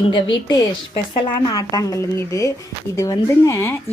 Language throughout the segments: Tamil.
எங்கள் வீட்டு ஸ்பெஷலான ஆட்டாங்கல்லுங்க இது. இது வந்துங்க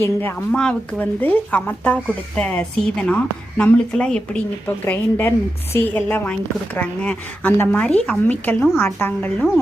எங்கள் அம்மாவுக்கு வந்து அமத்தா கொடுத்த சீதனம். நம்மளுக்கெல்லாம் எப்படிங்க இப்போ கிரைண்டர் மிக்ஸி எல்லாம் வாங்கி கொடுக்குறாங்க. அந்த மாதிரி அம்மிக்கல்லும் ஆட்டாங்கல்லும்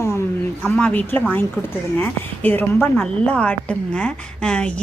அம்மா வீட்டில் வாங்கி கொடுத்ததுங்க. இது ரொம்ப நல்லா ஆட்டுங்க.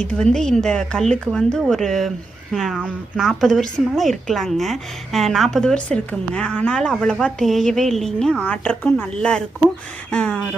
இது வந்து இந்த கல்லுக்கு வந்து ஒரு நாற்பது வருஷமெல்லாம் இருக்கலாங்க. நாற்பது வருஷம் இருக்குங்க. ஆனாலும் அவ்வளோவா தேயவே இல்லைங்க. ஆட்டுறக்கும் நல்லா இருக்கும்.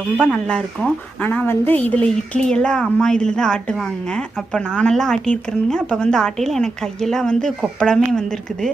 ரொம்ப நல்லா இருக்கும். ஆனால் வந்து இதில் இட்லி எல்லாம் அம்மா இதில் தான் ஆட்டுவாங்க. அப்போ நானெல்லாம் ஆட்டியிருக்கிறேனுங்க. அப்போ வந்து ஆட்டையில் எனக்கு கையெல்லாம் வந்து கொப்பளமே வந்திருக்குது.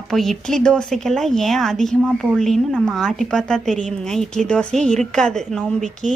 அப்போ இட்லி தோசைக்கெல்லாம் ஏன் அதிகமாக போடலின்னு நம்ம ஆட்டி பார்த்தா தெரியுங்க. இட்லி தோசையே இருக்காது நோம்பிக்கு.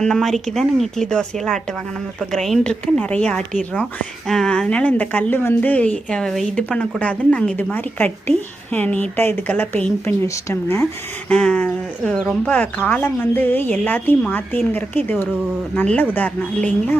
அந்த மாதிரிக்கு தான் நாங்கள் இட்லி தோசையெல்லாம் ஆட்டுவாங்க நம்ம இப்போ கிரைண்டருக்கு நிறைய ஆட்டிடுறோம். அதனால் அதனால இந்த கல் வந்து இது பண்ணக்கூடாதுன்னு நாங்கள் இது மாதிரி கட்டி நீட்டாக இதுக்கெல்லாம் பெயிண்ட் பண்ணி வச்சிட்டோம்ங்க. ரொம்ப காலம் வந்து எல்லாத்தையும் மாற்றிங்கிறதுக்கு இது ஒரு நல்ல உதாரணம். இல்லைங்களா?